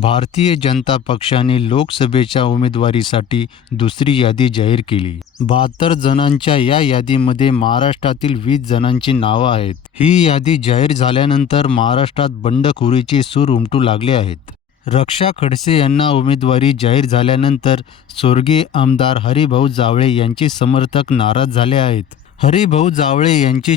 भारतीय जनता पक्षाने लोकसभेच्या उमेदवारीसाठी दुसरी यादी जाहीर केली. बहात्तर जणांच्या या यादीमध्ये महाराष्ट्रातील वीस जणांची नावं आहेत. ही यादी जाहीर झाल्यानंतर महाराष्ट्रात बंडखोरीचे सूर उमटू लागले आहेत. रक्षा खडसे यांना उमेदवारी जाहीर झाल्यानंतर स्वर्गीय आमदार हरिभाऊ जावळे यांचे समर्थक नाराज झाले आहेत. हरिभाऊ जावळे यांचे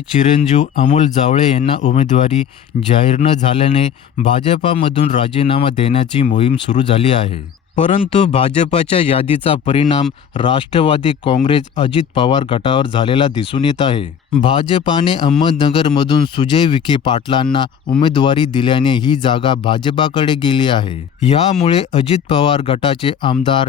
चिरंजीव अमोल जावळे यांना उमेदवारी जाहीर न झाल्याने भाजपामधून राजीनामा देण्याची मोहीम सुरू झाली आहे. परंतु भाजपाच्या यादीचा परिणाम राष्ट्रवादी काँग्रेस अजित पवार गटावर झालेला दिसून येत आहे. भाजपाने अहमदनगरमधून सुजय विखे पाटलांना उमेदवारी दिल्याने ही जागा भाजपाकडे गेली आहे. यामुळे अजित पवार गटाचे आमदार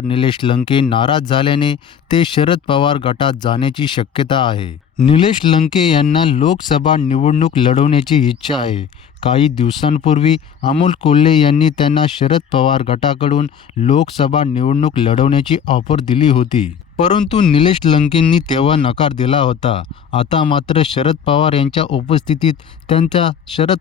निलेश लंके नाराज झाल्याने ते शरद पवार गटात जाण्याची शक्यता आहे. निलेश लंके यांना लोकसभा निवडणूक लढवण्याची इच्छा आहे. काही दिवसांपूर्वी अमोल कोल्हे यांनी त्यांना शरद पवार गटाकडून लोकसभा निवडणूक लढवण्याची ऑफर दिली होती. परंतु निलेश लंकेंनी तेव्हा नकार दिला होता. आता मात्र शरद पवार यांच्या उपस्थितीत त्यांच्या शरद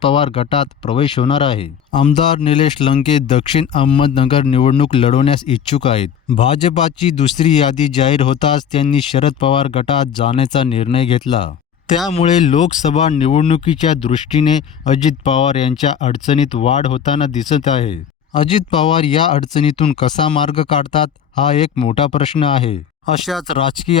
पवार गटात प्रवेश होणार आहे. आमदार निलेश लंके दक्षिण अहमदनगर निवडणूक लढवण्यास इच्छुक आहेत. भाजपाची दुसरी यादी जाहीर होताच त्यांनी शरद पवार गटात जाण्याचा निर्णय घेतला. त्यामुळे लोकसभा निवडणुकीच्या दृष्टीने अजित पवार यांच्या अडचणीत वाढ होताना दिसत आहे. अजित पवार या अडचणीतून कसा मार्ग काढतात हा एक मोठा प्रश्न आहे. अशाच राजकीय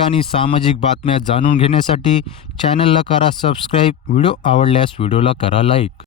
आणि सामाजिक बातम्या जाणून घेण्यासाठी चॅनलला करा सबस्क्राईब व्हिडिओ आवडल्यास व्हिडिओला करा लाईक